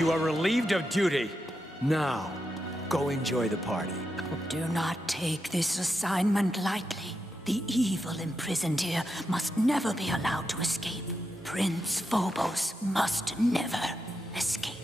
You are relieved of duty. Now, go enjoy the party. Do not take this assignment lightly. The evil imprisoned here must never be allowed to escape. Prince Phobos must never escape.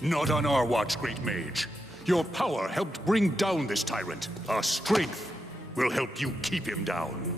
Not on our watch, Great Mage. Your power helped bring down this tyrant. Our strength will help you keep him down.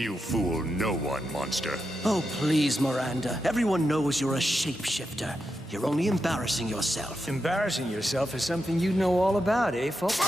You fool no one, monster. Oh, please, Miranda. Everyone knows you're a shapeshifter. You're only embarrassing yourself. Embarrassing yourself is something you know all about, eh, folks?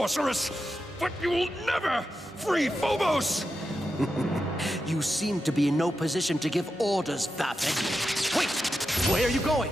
sorceress, but you'll never free Phobos! You seem to be in no position to give orders, Vapid. Wait! Where are you going?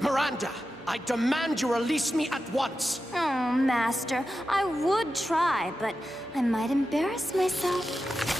Miranda, I demand you release me at once! Oh, Master, I would try, but I might embarrass myself.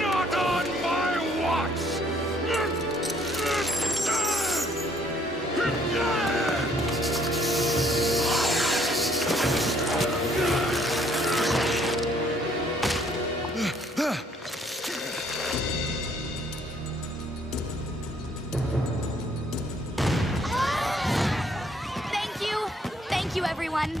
You, everyone.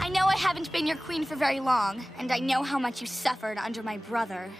I know I haven't been your queen for very long, and I know how much you suffered under my brother.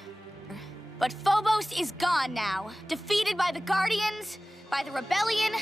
But Phobos is gone now, defeated by the Guardians, by the Rebellion,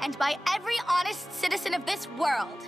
and by every honest citizen of this world.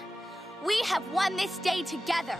We have won this day together,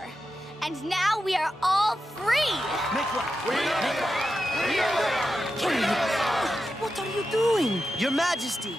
and now we are all free! What are you doing? Your Majesty,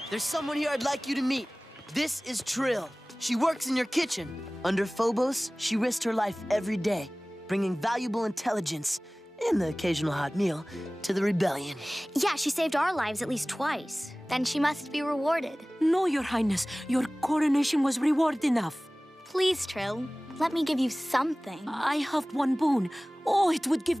there's someone here I'd like you to meet. This is Trill. She works in your kitchen. Under Phobos, she risked her life every day, bringing valuable intelligence and the occasional hot meal to the rebellion. Yeah, she saved our lives at least twice. Then she must be rewarded. No, Your Highness. Your coronation was reward enough. Please, Trill, let me give you something. I have one boon. Oh, it would give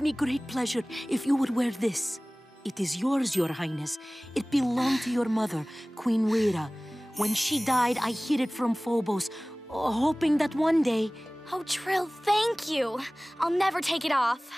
me great pleasure if you would wear this. It is yours, Your Highness. It belonged to your mother, Queen Weira. When she died, I hid it from Phobos, oh, hoping that one day. Oh, Trill, thank you. I'll never take it off.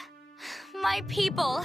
My people,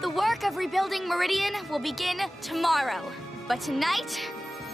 the work of rebuilding Meridian will begin tomorrow. But tonight,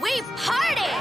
we party!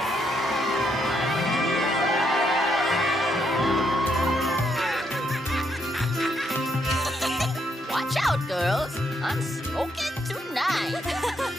Watch out, girls. I'm smoking tonight.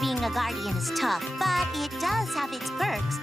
being a guardian is tough, but it does have its perks.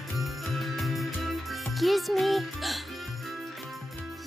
Excuse me?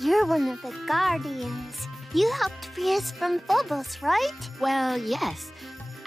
You're one of the guardians. You helped free us from Phobos, right? well, yes.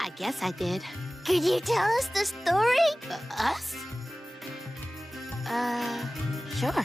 I guess I did. Could you tell us the story? Uh, us? Uh, Sure.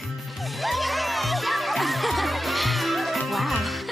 wow.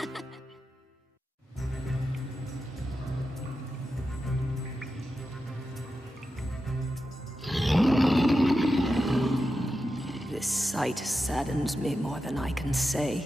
Sight saddens me more than I can say.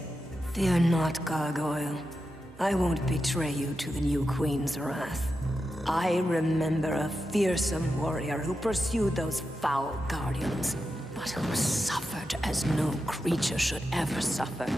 Fear not, Gargoyle. I won't betray you to the new Queen's wrath. I remember a fearsome warrior who pursued those foul guardians, but who suffered as no creature should ever suffer.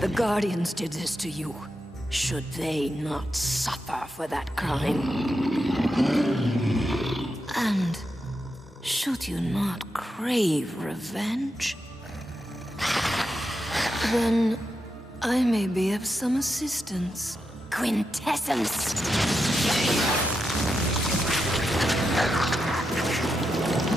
The guardians did this to you. Should they not suffer for that crime? And should you not crave revenge? Then I may be of some assistance. Quintessence.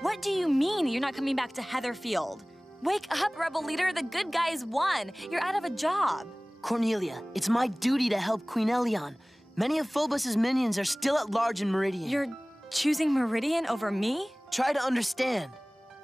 What do you mean you're not coming back to Heatherfield? Wake up, Rebel Leader. The good guys won. You're out of a job. Cornelia, it's my duty to help Queen Elyon. Many of Phobos's minions are still at large in Meridian. You're choosing Meridian over me? Try to understand.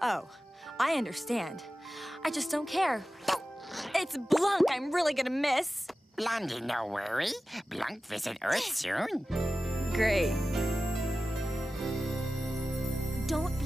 Oh, I understand. I just don't care. It's Blunk I'm really gonna miss. Blondie, no worry. Blunk visit Earth soon. Great.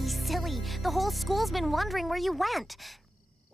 Be silly. The whole school's been wondering where you went.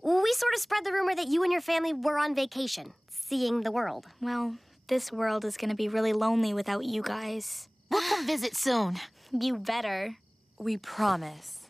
We sort of spread the rumor that you and your family were on vacation, seeing the world. Well, this world is gonna be really lonely without you guys. We'll come visit soon. You better. We promise.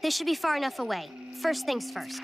This should be far enough away. First things first.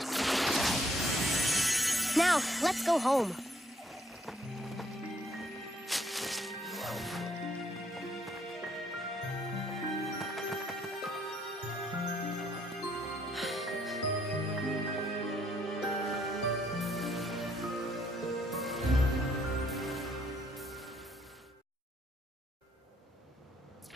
Now, let's go home.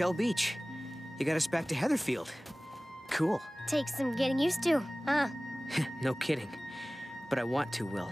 Shell Beach. You got us back to Heatherfield. Cool. Takes some getting used to, huh? no kidding. But I want to, Will.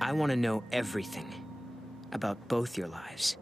I want to know everything about both your lives.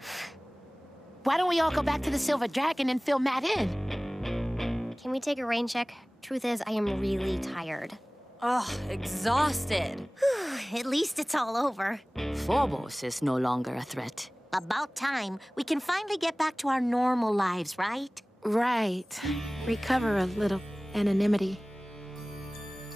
Why don't we all go back to the Silver Dragon and fill Matt in? Can we take a rain check? Truth is, I am really tired. Ugh, exhausted. At least it's all over. Phobos is no longer a threat. About time. We can finally get back to our normal lives, right? Right. Recover a little anonymity.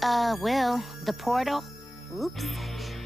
Uh, Will, the portal? Oops.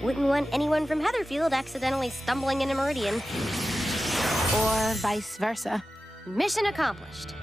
Wouldn't want anyone from Heatherfield accidentally stumbling into Meridian. Or vice versa. Mission accomplished.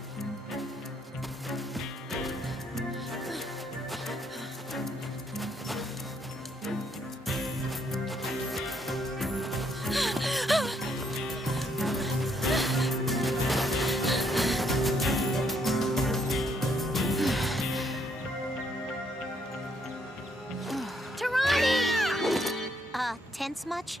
Tense much?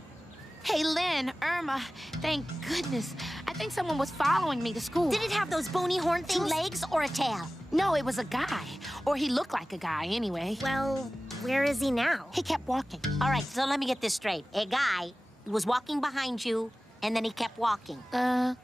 Hey, Lin, Irma, thank goodness. I think someone was following me to school. Did it have those bony horn things? Two legs or a tail? No, it was a guy. Or he looked like a guy, anyway. Well, where is he now? He kept walking. All right, so let me get this straight. A guy was walking behind you, and then he kept walking. Uh,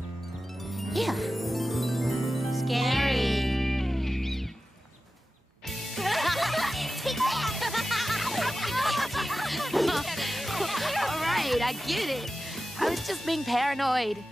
yeah. Scary. I get it. I was just being paranoid.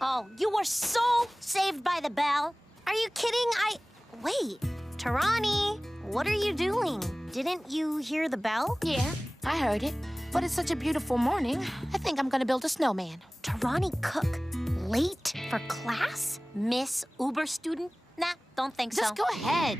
Oh, you were so saved by the bell. Are you kidding? I. Wait, Taranee, what are you doing? Didn't you hear the bell? Yeah, I heard it. but it's such a beautiful morning. I think I'm gonna build a snowman. Taranee Cook, late for class? Miss Uber student? Nah, don't think so. Just go ahead.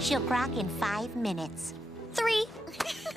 She'll grok in five minutes. Three.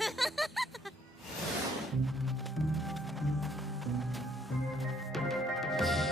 I'm here!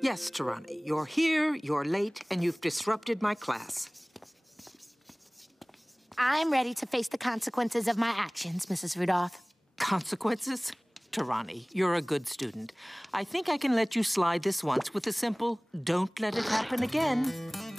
Yes, Taranee, you're here, you're late, and you've disrupted my class. I'm ready to face the consequences of my actions, Mrs. Rudolph. Consequences? Taranee, you're a good student. I think I can let you slide this once with a simple, don't let it happen again.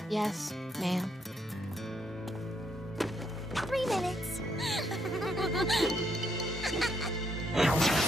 Yes, ma'am. Three minutes.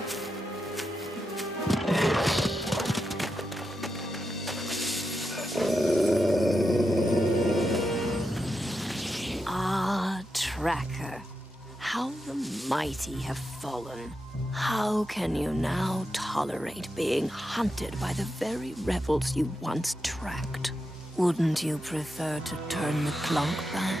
mighty have fallen. How can you now tolerate being hunted by the very rebels you once tracked? Wouldn't you prefer to turn the clunk back?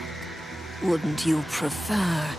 Wouldn't you prefer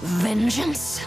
vengeance?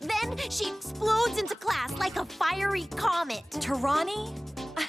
Then she explodes into class like a fiery comet. Taranee?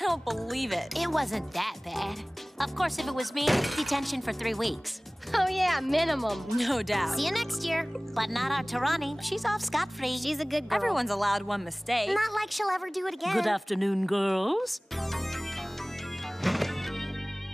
I don't believe it. It wasn't that bad. Of course, if it was me, detention for three weeks. Oh, yeah, minimum. No doubt. See you next year. But not our Taranee. She's off scot-free. She's a good girl. Everyone's allowed one mistake. Not like she'll ever do it again. Good afternoon, girls.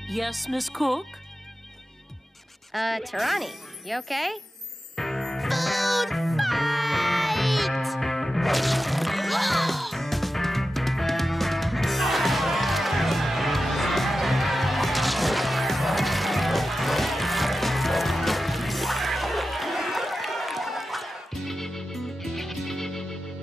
Yes, Miss Cook? Uh, Taranee, you okay? Food fight!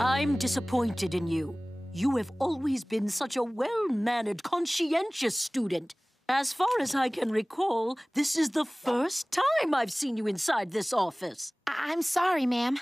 I'm disappointed in you. You have always been such a well mannered, conscientious student. As far as I can recall, this is the first time I've seen you inside this office. I- I'm sorry, ma'am,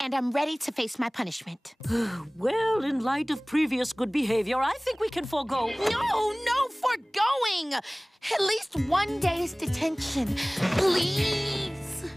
and I'm ready to face my punishment. well, in light of previous good behavior, I think we can forego. No, no foregoing! At least one day's detention, please.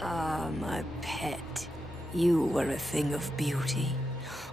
Ah, my pet. You were a thing of beauty.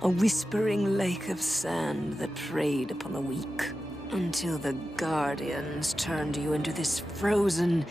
A whispering lake of sand that preyed upon the weak. Until the Guardians turned you into this frozen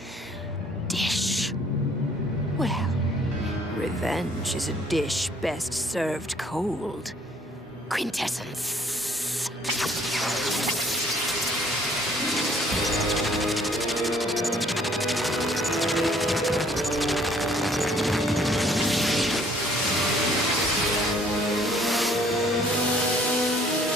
dish. Well, revenge is a dish best served cold. Quintessence.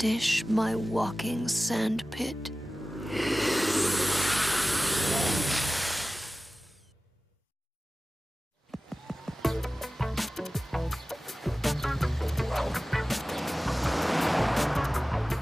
Dish, my walking sandpit?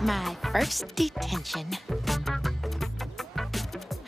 My first detention.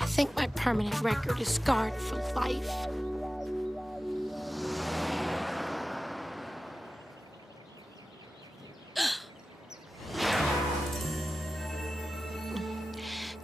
I think my permanent record is scarred for life.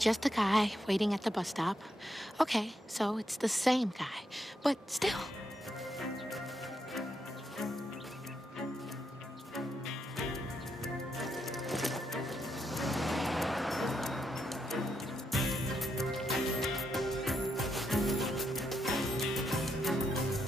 Just a guy waiting at the bus stop. Okay, so it's the same guy, but still.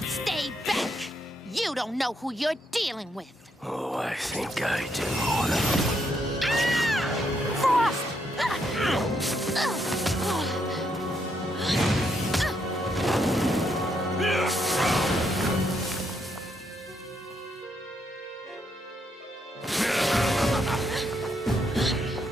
Stay back! You don't know who you're dealing with. Oh, I think I do.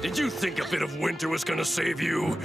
Did you think a bit of winter was gonna save you?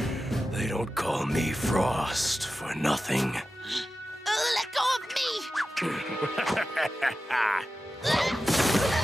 They don't call me Frost for nothing. Let go of me!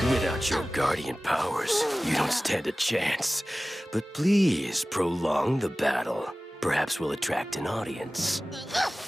Without your guardian powers, you don't stand a chance. But please prolong the battle. Perhaps we'll attract an audience.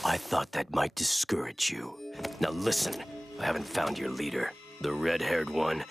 I thought that might discourage you. Now listen, I haven't found your leader, the red-haired one.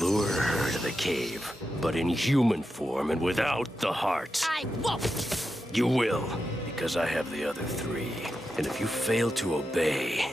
Lure her to the cave, but in human form and without the heart. I won't! You will, because I have the other three. And if you fail to obey,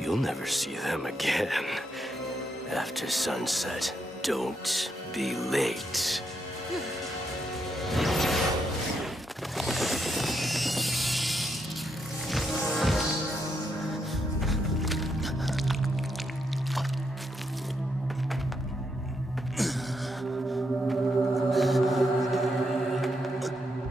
you'll never see them again. After sunset, don't be late.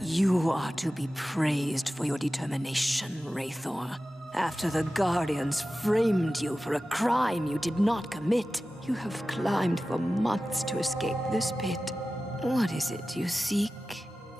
You are to be praised for your determination, Raythor. After the Guardians framed you for a crime you did not commit, you have climbed for months to escape this pit. What is it you seek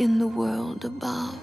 in the world above?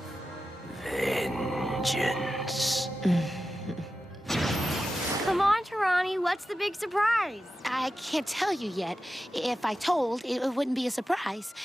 Vengeance. Come on, Taranee, what's the big surprise? I can't tell you yet. If I told, it it wouldn't be a surprise.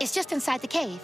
It's just inside the cave.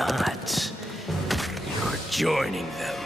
Not. You're joining them.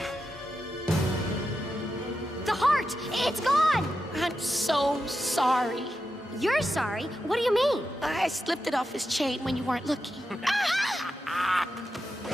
The heart, it's gone! I'm so sorry. You're sorry? What do you mean? I slipped it off his chain when you weren't looking.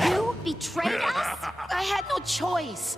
You betrayed us? I had no choice.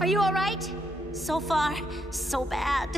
Are you all right? So far, so bad.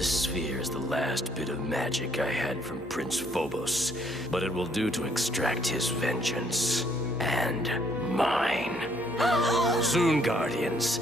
This sphere is the last bit of magic I had from Prince Phobos, but it will do to extract his vengeance. And mine. Soon, Guardians,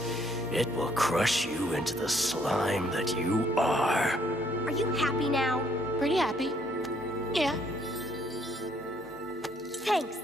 it will crush you into the slime that you are. Are you happy now? Pretty happy. Yeah. Thanks.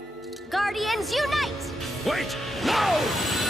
Guardians, unite! Wait! No!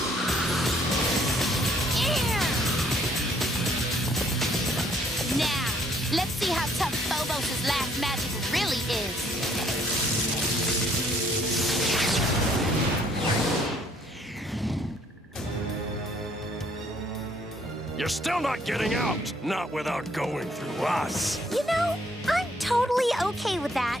Still not getting out! Not without going through us! You know, I'm totally okay with that.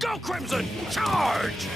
Go, Crimson! Charge!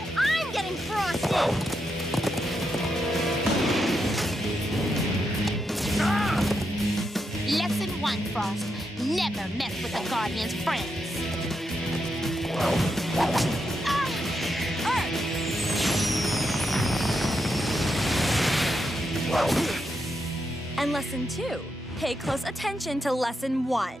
Lesson two, pay close attention to lesson one.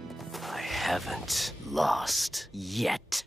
I haven't lost yet.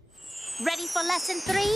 Ready for lesson three?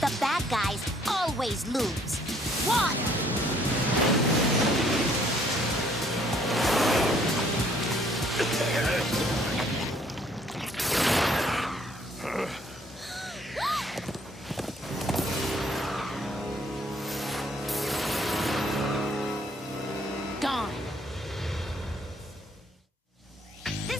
The bad guys always lose. Water!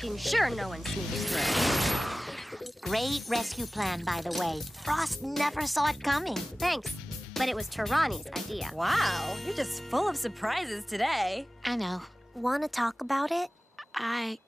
Making sure no one sneaks through. Great rescue plan, by the way. Frost never saw it coming. Thanks, but it was Taranee's idea. Wow, you're just full of surprises today. I know. Want to talk about it? I...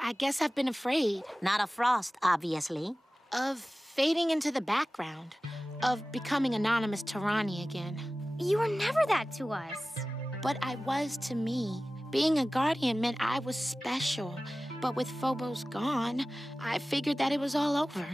I guess I've been afraid. Not a Frost, obviously. Of fading into the background. Of becoming anonymous Taranee again. You were never that to us. but I was to me. Being a guardian meant I was special. But with Phobos gone, I figured that it was all over.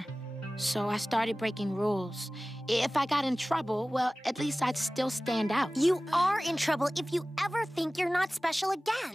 So I started breaking rules. If I got in trouble, well, at least I'd still stand out. You are in trouble if you ever think you're not special again.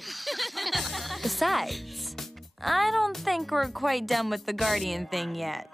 Besides, I don't think we're quite done with the Guardian thing yet.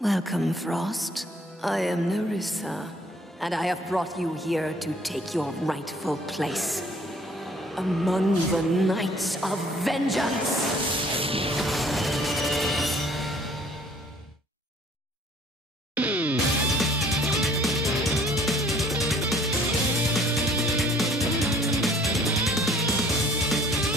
Welcome, Frost. I am Nerissa, and I have brought you here to take your rightful place among the Knights of Vengeance.